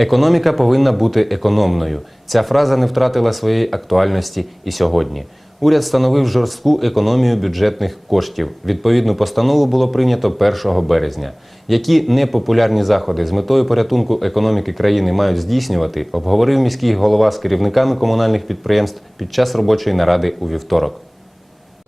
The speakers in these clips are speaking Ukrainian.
Економіка повинна бути економною. Ця фраза не втратила своєї актуальності і сьогодні. Уряд встановив жорстку економію бюджетних коштів. Відповідну постанову було прийнято 1 березня. Які непопулярні заходи з метою порятунку економіки країни мають здійснювати, обговорив міський голова з керівниками комунальних підприємств під час робочої наради у вівторок.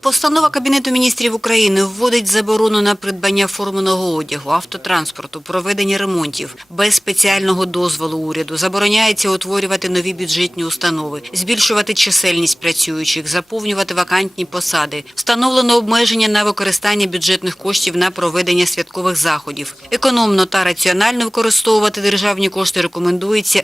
Постанова Кабінету міністрів України вводить заборону на придбання форменого одягу, автотранспорту, проведення ремонтів. Без спеціального дозволу уряду забороняється утворювати нові бюджетні установи, збільшувати чисельність працюючих, заповнювати вакантні посади. Встановлено обмеження на використання бюджетних коштів на проведення святкових заходів. Економно та раціонально використовувати державні кошти рекомендується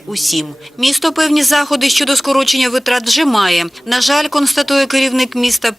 усім. Місто певні заходи щодо скорочення витрат вже має. На жаль, констатує керівник міста,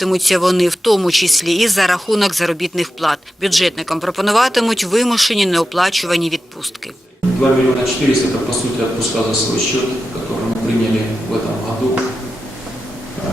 проводитимуться вони в тому числі і за рахунок заробітних плат. Бюджетникам пропонуватимуть вимушені неоплачувані відпустки. 2 миллиона 400 это по сути отпуска за свой счет, который мы приняли в этом году.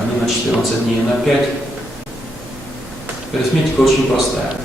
Они на 14 дней и на 5. Арифметика очень простая.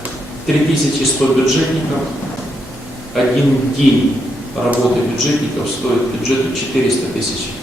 3100 бюджетников, один день работы бюджетников стоит бюджету 400 тысяч гривен.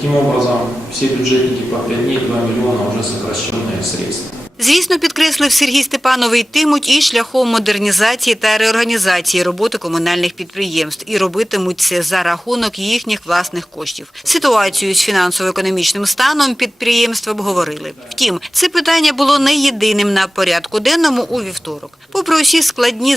Таким образом, все бюджетники по 5 дней 2 миллиона уже сокращенные средства. Звісно, підкреслив Сергій Степановий, йтимуть і шляхом модернізації та реорганізації роботи комунальних підприємств і робитимуть це за рахунок їхніх власних коштів. Ситуацію з фінансово-економічним станом підприємства обговорили. Втім, це питання було не єдиним на порядку денному у вівторок. Попри усі складні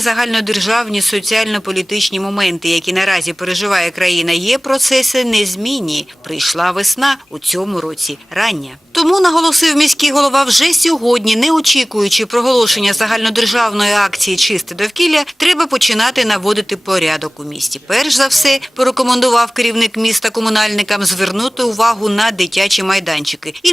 загальнодержавні соціально-політичні моменти, які наразі переживає країна, є процеси незмінні. Прийшла весна у цьому році рання. Тому наголосив міський голова вже сьогодні, не очікуючи проголошення загальнодержавної акції Чисте довкілля, треба починати наводити порядок у місті. Перш за все, порекомендував керівник міста комунальникам звернути увагу на дитячі майданчики і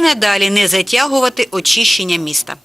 надалі не затягувати очищення міста.